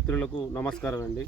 మిత్రులకు నమస్కారం అండి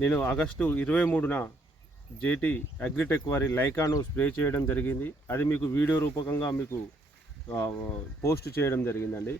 నేను ఆగస్టు ఇరవై మూడున జేటీ అగ్రిటెక్ వారి లైకాను స్ప్రే చేయడం జరిగింది. అది మీకు వీడియో రూపకంగా మీకు పోస్ట్ చేయడం జరిగిందండి.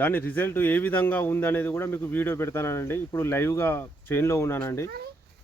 దాని రిజల్ట్ ఏ విధంగా ఉందనేది కూడా మీకు వీడియో పెడతానండి. ఇప్పుడు లైవ్గా చైన్లో ఉన్నానండి.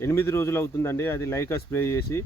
ఎనిమిది రోజులు అవుతుందండి అది లైకా స్ప్రే చేసి.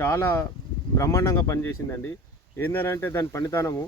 చాలా బ్రహ్మాండంగా పనిచేసిందండి. ఏంటంటే దాని పనితనము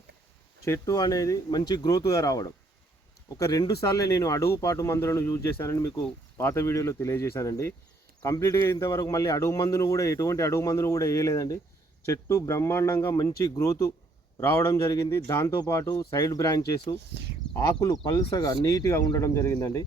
చెట్టు అనేది మంచి గ్రోత్గా రావడం. ఒక రెండు సార్లే నేను అడుగు పాటు మందులను యూజ్ చేశానని మీకు పాత వీడియోలో తెలియజేశానండి. కంప్లీట్గా ఇంతవరకు మళ్ళీ అడుగు మందును కూడా ఎటువంటి అడుగు మందును కూడా వేయలేదండి. చెట్టు బ్రహ్మాండంగా మంచి గ్రోత్ రావడం జరిగింది. దాంతోపాటు సైడ్ బ్రాంచెస్ ఆకులు పల్సగా నీట్గా ఉండడం జరిగిందండి.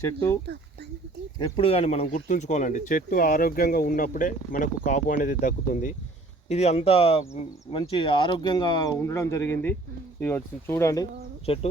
చెట్టు ఎప్పుడు కానీ మనం గుర్తుంచుకోవాలండి. చెట్టు ఆరోగ్యంగా ఉన్నప్పుడే మనకు కాపు అనేది దక్కుతుంది. ఇది అంతా మంచి ఆరోగ్యంగా ఉండడం జరిగింది. ఇది చూడండి చెట్టు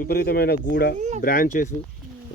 విపరీతమైన గూడ బ్రాంచెస్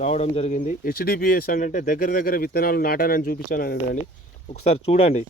రావడం జరిగింది. హెచ్డిపిఎస్ అంటే దగ్గర దగ్గర విత్తనాలు నాటానని చూపించాను అనేది కానీ ఒకసారి చూడండి.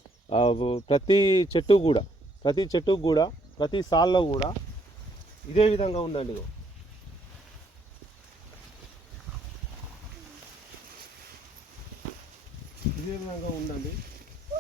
ప్రతి చెట్టు కూడా ప్రతి చెట్టుకు కూడా ప్రతి సాల్లో కూడా ఇదే విధంగా ఉందండి ఇదే విధంగా ఉందండి.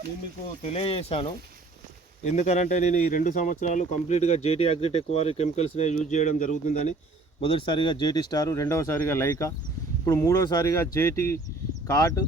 నేను మీకు తెలియజేశాను. ఎందుకనంటే నేను ఈ రెండు సంవత్సరాలు కంప్లీట్గా జేటీ అగ్రిటెక్ వారి కెమికల్స్నే యూజ్ చేయడం జరుగుతుందని మొదటిసారిగా జేటీ స్టారు రెండవసారిగా లైకా. ఇప్పుడు మూడోసారిగా జేటీ కాట్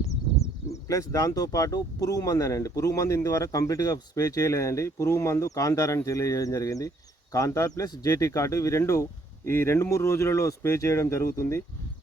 ప్లస్ దాంతోపాటు పురుగు మందు అనండి పురుగు మందు ఇంతవరకు కంప్లీట్గా స్ప్రే చేయలేదండి. పురుగు మందు కాంతార్ అని తెలియజేయడం జరిగింది. కాంతార్ ప్లస్ జేటీ కాటు ఇవి రెండు ఈ రెండు మూడు రోజులలో స్ప్రే చేయడం జరుగుతుంది.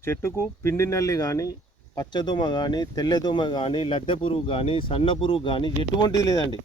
చెట్టుకు పిండి నల్లి కానీ పచ్చదోమ కానీ తెల్లదోమ కానీ లద్దె పురుగు కానీ సన్న పురుగు కానీ ఎటువంటిది లేదండి.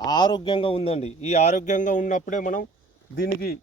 ఆరోగ్యంగా ఉందండి. ఈ ఆరోగ్యంగా ఉన్నప్పుడే మనం దీనికి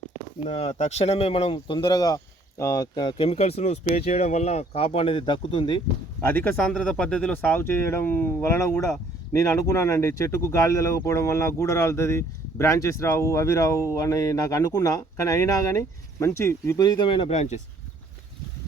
తక్షణమే మనం తొందరగా క- కెమికల్స్ను స్ప్రే చేయడం వల్ల కాపు అనేది దక్కుతుంది. అధిక సాంద్రత పద్ధతిలో సాగు చేయడం వలన కూడా నేను అనుకున్నానండి. చెట్టుకు గాలి తలగకపోవడం వలన గూడ రాలుతుంది బ్రాంచెస్ రావు అవి రావు అని నాకు అనుకున్నా. కానీ అయినా కానీ మంచి విపరీతమైన బ్రాంచెస్.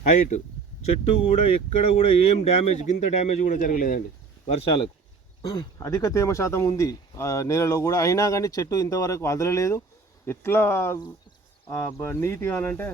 హైట్. చెట్టు కూడా ఎక్కడ కూడా ఏం డ్యామేజ్ గింత డ్యామేజ్ కూడా జరగలేదండి వర్షాలకు. అధిక తేమ శాతం ఉంది ఆ నేలలో కూడా. అయినా కానీ చెట్టు ఇంతవరకు వదలలేదు. ఎట్లా ఆ, నీట్గా అంటే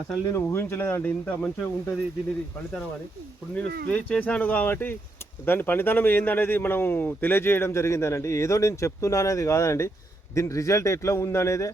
అసలు నేను ఊహించలేదండి. ఇంత మంచిగా ఉంటుంది దీనిది పనితనం అని. ఇప్పుడు నేను స్ప్రే చేశాను కాబట్టి దాని పనితనం ఏందనేది మనం తెలియజేయడం జరిగిందనండి. ఏదో నేను చెప్తున్నానది కాదండి. దీని రిజల్ట్ ఎట్లా ఉందనేదే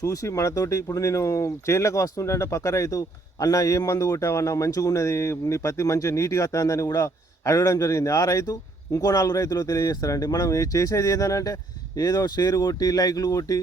చూసి మనతోటి ఇప్పుడు నేను చేనులకు వస్తుంటే పక్క రైతు అన్న ఏం మందు కొట్టావన్న? మంచిగా ఉన్నది నీ పత్తి మంచిగా నీట్గా వస్తుందని కూడా అడగడం జరిగింది. ఆ రైతు ఇంకో నాలుగు రైతులు తెలియజేస్తారండి. మనం చేసేది ఏంటంటే ఏదో షేర్ కొట్టి లైక్లు కొట్టి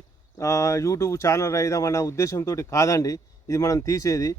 యూట్యూబ్ ఛానల్ రైదాం అన్న ఉద్దేశంతో కాదండి. ఇది మనం తీసేది.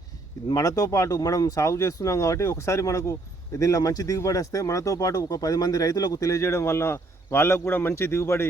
మనతో పాటు మనం సాగు చేస్తున్నాం కాబట్టి ఒకసారి మనకు దీనిలో మంచి దిగుబడి వస్తే మనతో పాటు ఒక పది మంది రైతులకు తెలియజేయడం వల్ల వాళ్ళకు కూడా మంచి దిగుబడి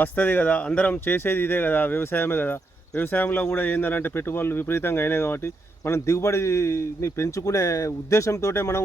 వస్తుంది కదా. అందరం చేసేది ఇదే కదా వ్యవసాయమే కదా. వ్యవసాయంలో కూడా ఏంటంటే పెట్టుబడులు విపరీతంగా అయినాయి కాబట్టి మనం దిగుబడిని పెంచుకునే ఉద్దేశంతో మనం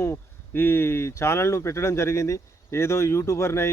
ఈ ఛానల్ను పెట్టడం జరిగింది. ఏదో యూట్యూబర్ని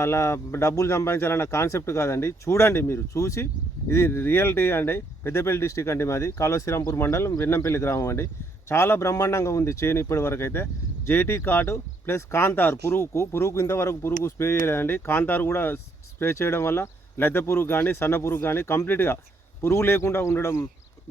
అలా డబ్బులు సంపాదించాలన్న కాన్సెప్ట్ కాదండి. చూడండి మీరు చూసి ఇది రియాలిటీ అండి. పెద్దపల్లి డిస్టిక్ అండి మాది. కాళోశ్రీరాంపూర్ మండలం వెన్నంపల్లి గ్రామం అండి. చాలా బ్రహ్మాండంగా ఉంది చేను ఇప్పటి వరకు అయితే జేటీ కార్డు ప్లస్ కాంతార్ పురుగుకు పురుగుకు ఇంతవరకు పురుగు స్ప్రే చేయలేదండి. కాంతారు కూడా స్ప్రే చేయడం వల్ల లద్దె పురుగు కానీ సన్న పురుగు కానీ కంప్లీట్గా పురుగు లేకుండా ఉండడం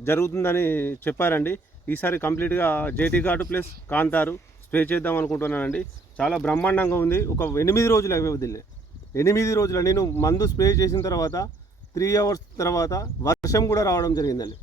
జరుగుతుందని చెప్పారండి. ఈసారి కంప్లీట్గా జేటీ ఘాటు ప్లస్ కాంతారు స్ప్రే చేద్దాం అనుకుంటున్నానండి. చాలా బ్రహ్మాండంగా ఉంది. ఒక ఎనిమిది రోజుల వ్యవధిలో ఎనిమిది రోజుల నేను మందు స్ప్రే చేసిన తర్వాత త్రీ అవర్స్ తర్వాత వర్షం కూడా రావడం జరిగిందండి.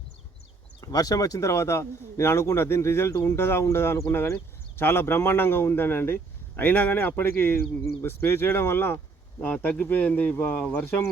వర్షం వచ్చిన తర్వాత నేను అనుకున్నా దీని రిజల్ట్ ఉంటుందా ఉండదా అనుకున్నా కానీ చాలా బ్రహ్మాండంగా ఉందనండి. అయినా కానీ అప్పటికి స్ప్రే చేయడం వల్ల తగ్గిపోయింది. వర్షం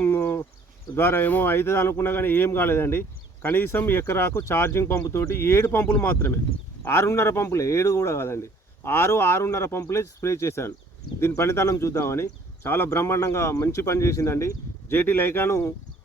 ద్వారా ఏమో అవుతుంది అనుకున్నా కానీ ఏం కాలేదండి. కనీసం ఎకరాకు ఛార్జింగ్ పంపుతోటి ఏడు పంపులు మాత్రమే. ఆరున్నర పంపులే ఏడు కూడా కాదండి. ఆరు ఆరున్నర పంపులే స్ప్రే చేశాను. దీని పనితనం చూద్దామని. చాలా బ్రహ్మాండంగా మంచి పని చేసిందండి. జేటీ లైకాను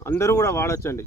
అందరూ కూడా వాడచ్చండి.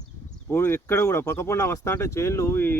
ఎక్కడ కూడా పక్కపొన్న వస్తా అంటే చేన్లు ఈ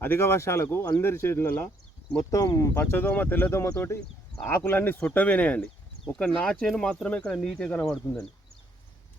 అధిక వర్షాలకు అందరి చేనులలో మొత్తం పచ్చదోమ తెల్లదోమతోటి ఆకులన్నీ సుట్టవేనాయండి. ఒక నా చేను మాత్రమే ఇక్కడ నీట్గా కనబడుతుందండి.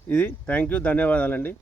ఇది. థ్యాంక్ యూ ధన్యవాదాలండి.